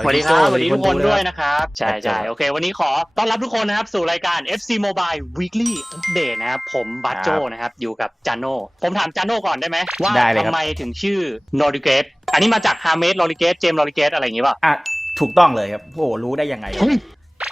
สวัสดีครับสวัสดีทุกคนดูด้วยนะนะครับใช่ใช่โอเค วันนี้ขอต้อนรับทุกคนนะครับ สู่รายการ FC Mobile Weekly Update นะครับ ผมบัตโจนะครับ อยู่กับจานโนผมถามจานโนก่อนได้ไหม ว่าได้เลยครัทำบไมถึงชื่อ n o r i g a t e อันนี้มาจากฮา m ม d ลอริเกตเจม s ลอริเกตอะไรอย่างงี้ป่ะอะถูกต้องเลยครับ โอ้โหรู้ได้ยังไงครับเฮ้ย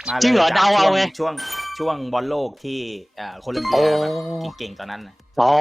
มาลยจริงเหรอจกเดาเอาไงช่วงช่วงบอลโลกที่เอ่อโคลอมเบีโอ้ยแบบเก่งๆตอนนั้นน่ะอ๋อ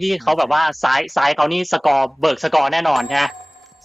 ที่เขาแบบว่าซ้ายซ้ายเขานี่สกอร์เบิกสกอร์แน่นอนใช่ไหม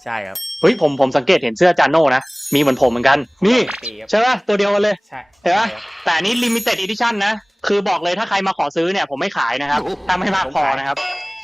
ใช่ครับ เฮ้ยผมผมสังเกตเห็นเสื้อจานโนนะ มีเหมือนผมเหมือนกัน นี่ปีครับใช่ป่ะตัวเดียวกันเลย ใช่เห็นปะใช่ครับแต่อันนี้ limited edition นะ คือบอกเลยถ้าใครมาขอซื้อเนี่ยผมไม่ขายนะครับ ถ้าไม่มากพอนะครับ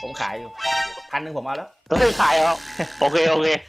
ผมขายอยู่พันหนึ่งผมเอาแล้วก็คือขายแล้วโอเคโอเคอะ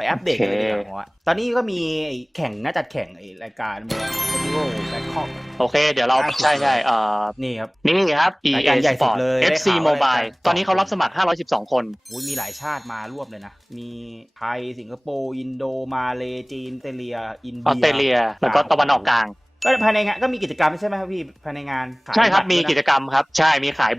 ไปอัปเดตกันเลยดีกว่าโอเคผมว่าตอนนี้ก็มีไอ้แข่งน่าจัดแข่งไอ้รายการเฟสติวัลแบงคอก โอเค เดี๋ยวเรา ล่าสุด ใช่ใช่เอ่อนี่ครับ นี่ครับ ราย EA การใหญ่สุด Sport เลย FC ได้ข่าวว่า Mobile รายการตอนนี้เขารับสมัคร 512 คนอุ๊ยมีหลายชาติมาร่วมเลยนะ มีไทย สิงคโปร์ อินโด มาเลจีนออสเตรเลีย อินออเดีสเตรเลีย แล้วก็ตะวันออกกลาง ก็ภายในงานก็มีกิจกรรมใช่ไหมครับพี่ภายในงานขายใช่ครับตมีด้วยนะกิจกรรมครับ ใช่มีขาย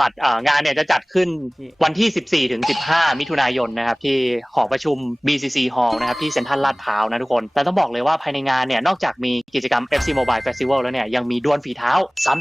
บัตรเอ่องานเนี่ยจะจัดขึ้นที่ วันที่ 14ถึง15 มิถุนายนนะครับ ที่หอประชุม BCC Hall นะครับ ที่เซ็นทรัลลาดพร้าวนะทุกคนแต่ต้องบอกเลยว่าภายในงานเนี่ย นอกจากมีกิจกรรม FC Mobile Festival แล้วเนี่ย ยังมีดวลฝีเท้า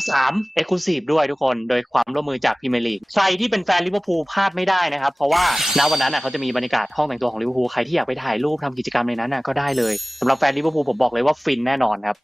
33 Exclusive ด้วยทุกคนโดยความร่วมมือจากพรีเมียร์ลีกใครที่เป็นแฟนลิเวอร์พูลพลาดไม่ได้นะครับ เพราะว่าณวันนั้นน่ะเขาจะมีบรรยากาศห้องแต่งตัวของลิเวอร์พูลใครที่อยากไปถ่ายรูปทำกิจกรรมในนั้นน่ะก็ได้เลยสำหรับแฟนลิเวอร์พูลผมบอกเลยว่าฟินแน่นอนครับ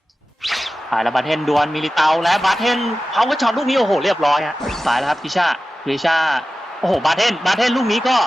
สายแล้วบาเทนดวลมิลิเตาและบาเทนเขาก็ช็อตลูกนี้โอ้โหเรียบร้อยฮะสายแล้วครับพิชาพิชาโอ้โหบาเทนบาเทนลูกนี้ก็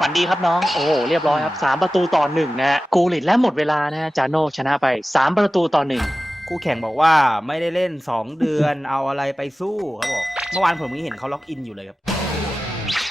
ฝันดีครับน้อง โอ้โห เรียบร้อยครับสามประตูต่อหนึ่งนะฮะกูลิตและหมดเวลานะฮะจาโน่ชนะไปสามประตูต่อหนึ่งคู่แข่งบอกว่าไม่ได้เล่น 2 เดือนเอาอะไรไปสู้เขาบอกเมื่อวานผมยังเห็นเขาล็อกอินอยู่เลยครับ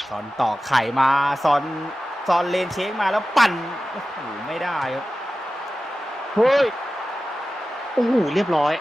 ซอนต่อไข่มาซอนซอนเลนเช็คมาแล้วปั่นโอ้โหไม่ได้ครับเฮ้ยโอ้โหเรียบร้อย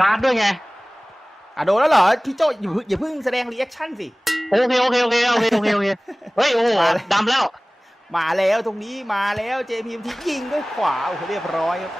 การ์ดด้วยไงอะโดนแล้วเหรอพี่โจอย่าเพิ่งอย่าเพิ่งแสดงรีแอคชั่นสิ โอเคโอเคโอเคโอเคโอเคโอเคเฮ้ยโอ้โหมาเลยดำแล้วมาแล้วตรงนี้มาแล้วเจพีมทียิงด้วยขวาโอ้โหเรียบร้อยครับ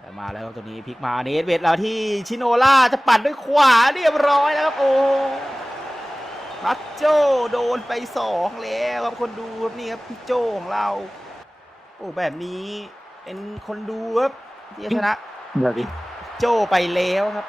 แต่มาแล้วตรงนี้พลิกมาเนสเวทแล้วที่ชิโนล่าจะปั่นด้วยขวาเรียบร้อยแล้วครับโอ้นัทโจโดนไปสองแล้วครับคนดูครับนี่ครับพี่โจของเรา โอ้แบบนี้เป็นคนดูครับที่ชนะเดี๋ยวดิ โจ้ไปแล้วครับ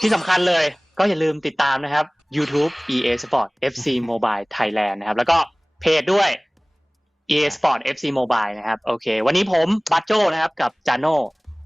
ที่สำคัญเลยก็อย่าลืมติดตามนะครับ YouTube EA Sport FC Mobile Thailand นะครับ แล้วก็เพจด้วย EA Sport FC Mobile นะครับ โอเค วันนี้ผมบัตโจนะครับกับจานโน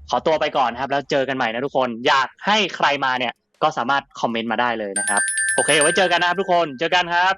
ขอตัวไปก่อนนะครับ แล้วเจอกันใหม่นะทุกคน อยากให้ใครมาเนี่ยก็สามารถคอมเมนต์มาได้เลยนะครับ โอเค ไว้เจอกันนะครับทุกคน เจอกันครับ